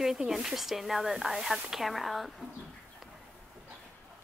do anything interesting now that I have the camera out.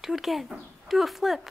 Do it again. Do a flip.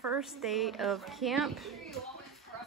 First day of camp.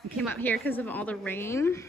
We came up here because of all the rain.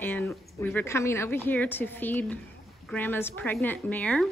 And we were coming over here to feed Grandma's pregnant mare,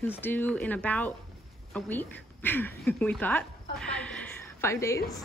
who's due in about a week, we thought. Five days.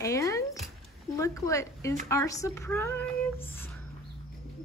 And look what is our surprise.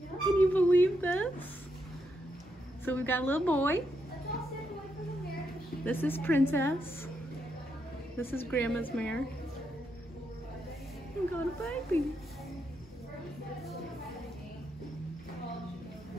Can you believe this? So we've got a little boy. This is Princess. This is Grandma's mare. And got a baby.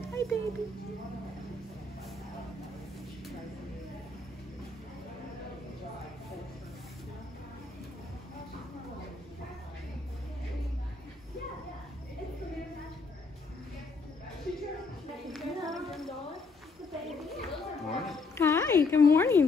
Hi, baby. Hi, good morning. What do you got? Oh. Whoop. Whoop. Whoop. Hi,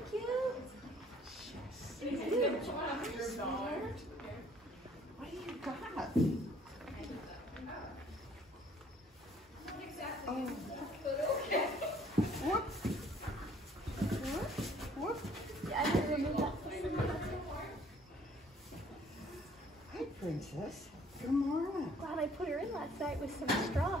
princess. Good morning. Glad I put her in last night with some straw.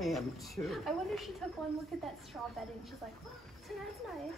I am too. I wonder if she took one look at that straw bedding. She's like, oh, tonight's nice.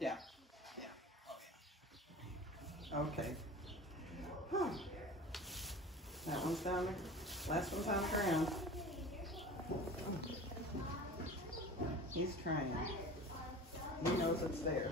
Yeah. Yeah. Okay. Huh. That one's down there. Last one's on the ground. He's trying. He knows it's there.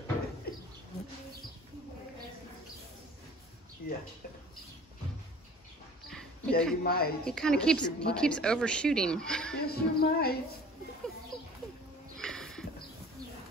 Yeah. Yeah, you might. He kind of Yes, keeps he might. keeps overshooting. Yes, you might.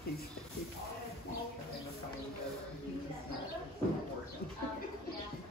He's, he's, he's trying to find it, but he's just not working.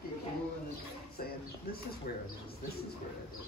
He keeps moving and saying, this is where it is, this is where it is.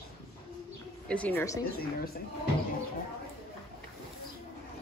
Is he nursing? Is he nursing?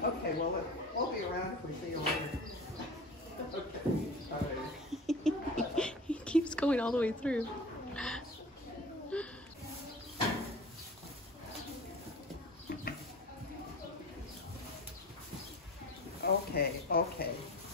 Okay, well, we'll be around if we see you later. Okay, all right. he keeps going all the way through. Okay, okay.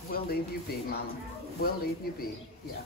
We'll leave you be, Mama. We'll leave you be, yeah.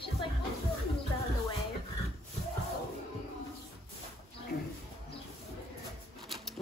She's like, why don't move out of the way?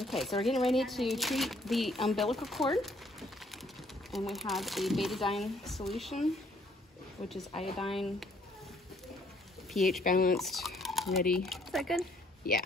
Okay, so we're getting ready to treat the umbilical cord. And we have a betadine solution, which is iodine, pH balanced, ready. Is that good? Yeah.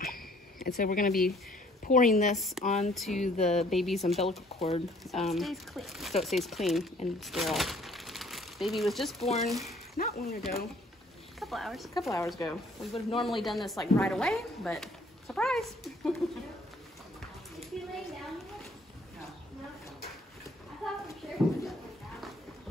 And so we're gonna be pouring this onto the baby's umbilical cord. So Um, Stays clean. so it stays clean and sterile. Baby was just born not long ago, A couple hours. a couple hours ago. We would have normally done this like right away, but surprise. Is he laying down yet? No. I thought for sure he was laying down.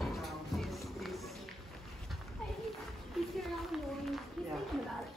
Um, he's, he's, Hey, he's, he's here all the morning. He's Yeah. thinking about it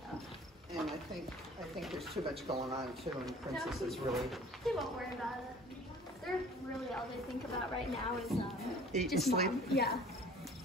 though. and I think, I think there's too much going on too, and Princess is really He won't worry about it. They're really all they think about right now is um, Eat and sleep? mom. Yeah.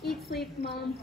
Eat, sleep, mom.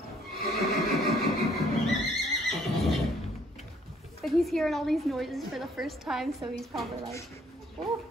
But he's hearing all these noises for the first time, so he's probably like, oh.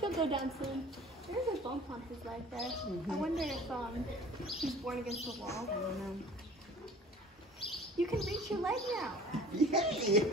He'll go down soon. There's a bump on his leg there. I wonder if um he's born against the wall. I don't know. You can reach your leg now. Yay!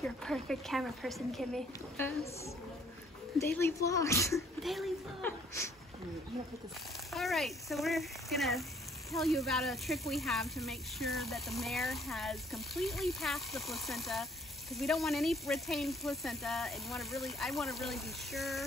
You're a perfect camera person, Kimmy. Yes. Daily vlogs. Daily vlog. All right, so we're gonna tell you about a trick we have to make sure that the mare has completely passed the placenta because we don't want any retained placenta and want to really, I want to really be sure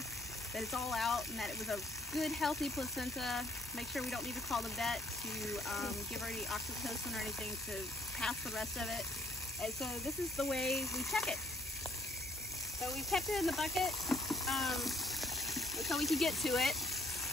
that it's all out and that it was a good healthy placenta. Make sure we don't need to call the vet to um, give her any oxytocin or anything to pass the rest of it. And so this is the way we check it. So we kept it in the bucket um, until we could get to it.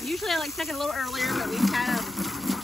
Usually I like check it a little earlier, but we've had a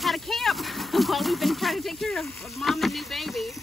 had a camp while we've been trying to take care of, of mom and new baby.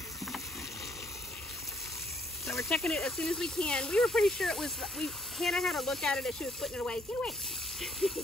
Checking it as soon as we can. We were pretty sure it was, we Hannah had a look at it as she was putting it away. Get away.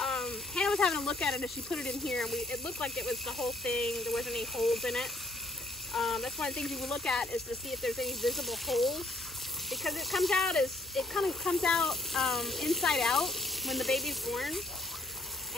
um, Hannah was having a look at it as she put it in here and we, it looked like it was the whole thing. There wasn't any holes in it. Um, that's one of the things you would look at is to see if there's any visible holes because it comes out as, it kind of comes out um, inside out when the baby's born.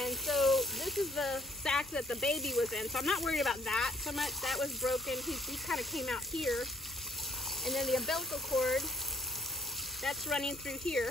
And so this is the sack that the baby was in. So I'm not worried about that so much. That was broken. He, he kind of came out here. And then the umbilical cord, that's running through here.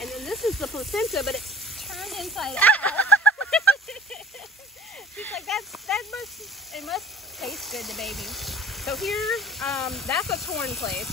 And then this is the placenta, but it's turned inside out. She's like, that's, that must, it must taste good to baby. So here, um, that's a torn place.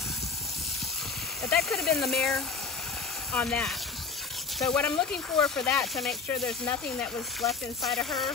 But that could have been the mare on that. So what I'm looking for for that to make sure there's nothing that was left inside of her,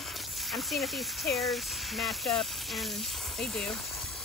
I'm seeing if these tears match up, and they do.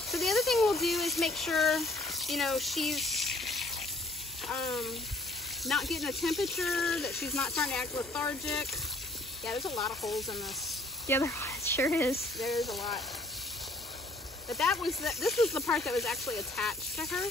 So the other thing we'll do is make sure, you know, she's um, not getting a temperature, that she's not starting to act lethargic. Yeah, there's a lot of holes in this. Yeah, there sure is. There is a lot. But that was, the, this was the part that was actually attached to her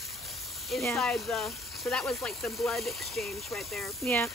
inside the, so that was like the blood exchange right there. Yeah.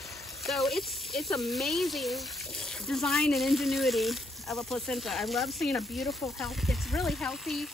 So it's it's amazing design and ingenuity of a placenta. I love seeing a beautiful health. It's really healthy,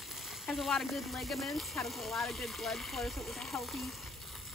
has a lot of good ligaments, has a lot of good blood flow, so it was a healthy,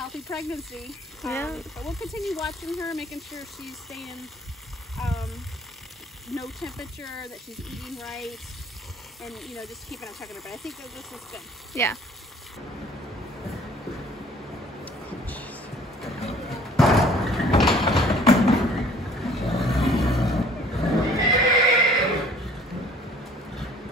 healthy pregnancy. Yeah. Um, but we'll continue watching her, making sure she's staying um, no temperature, that she's eating right, and you know just keeping on checking her. But I think that this is good. Yeah.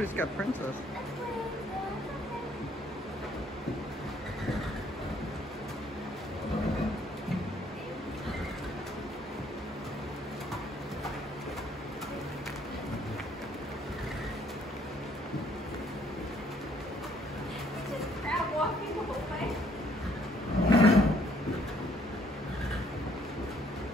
Who's got Princess?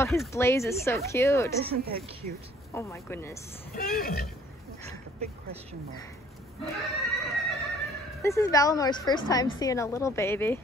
Oh, his blaze is so cute. Isn't that cute? Oh my goodness. Looks like a big question mark. This is Valamore's first time seeing a little baby.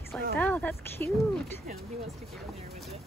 He's like, oh, that's cute. Yeah, he wants to get in there with it.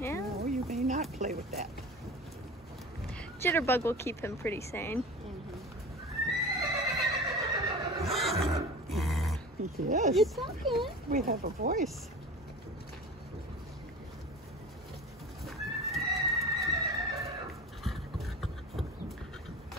Yeah. No, you may not play with that. Jitterbug will keep him pretty sane. Mm-hmm. Yes. We have a voice.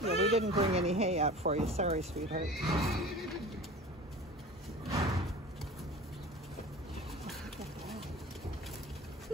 Yeah, we didn't bring any hay out for you. Sorry, sweetheart.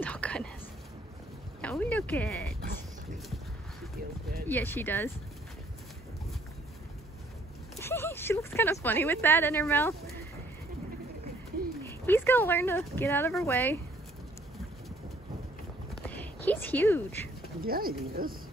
Oh goodness. Oh look it. She feels good. Yeah, she does. she looks kind of funny with that in her mouth. He's gonna learn to get out of her way. He's huge. Yeah, he is.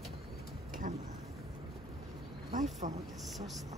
Come. My phone is so slow.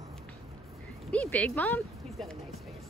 Me big, mom. He's got a nice face.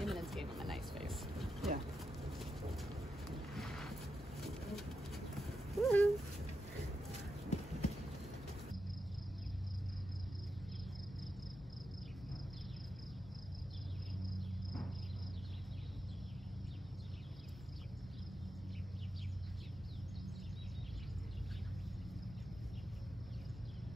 Eminence gave him a nice face. Yeah. Woohoo.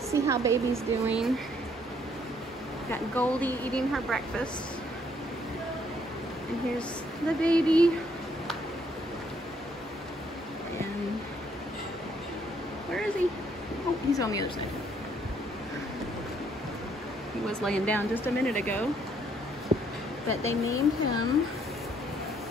See how baby's doing. Got Goldie eating her breakfast. And here's the baby. And where is he? Oh, he's on the other side. He was laying down just a minute ago. But they named him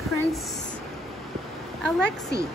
Prince Alexei.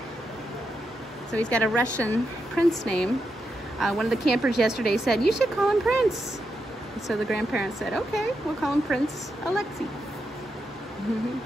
So he's got a Russian prince name. Uh, one of the campers yesterday said, you should call him Prince. And so the grandparents said, okay, we'll call him Prince Alexei.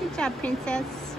Good job, princess.